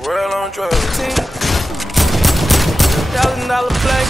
the world on drugs. Thousand dollar play,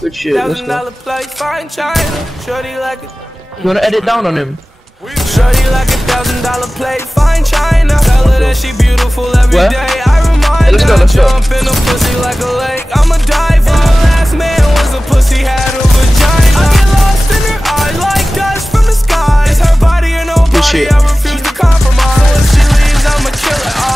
Good shit. Thousand go. dollar play, fine china. Shorty like it, You wanna edit down on him? shorty like a thousand dollar play, fine china. Tell her that she beautiful every What? day. I remind Let's her, jump in a pussy like a lake. I'm a diver. The last man was a pussy, had a vagina. I get lost in her eyes like dust from the sky. It's her body or nobody. shit.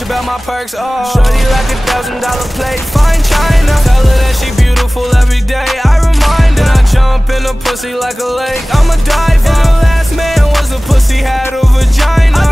I'm about my perks. Oh, shorty like a thousand dollar plate, fine china. Tell her that she beautiful every day. I remind her. I jump in a pussy like a lake. I'm a diver. And the last man was a pussy, had a vagina.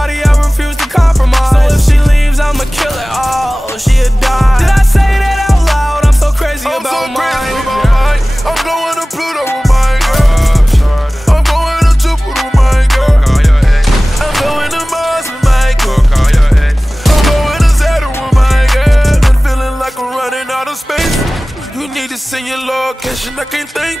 Need to your location, I can't think.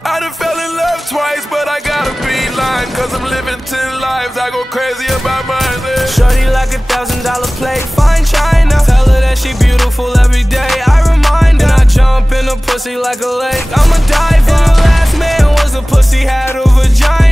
I done fell in love twice, but I gotta be lying. Cause I'm living ten lives. I go crazy about mine. eh. Shorty like a thousand dollar plate, fine china. Tell her that she beautiful every day. I remind her. And I jump in a pussy like a lake. I'm a diver. And the last man was a pussy, had a vagina.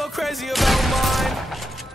So crazy about mine.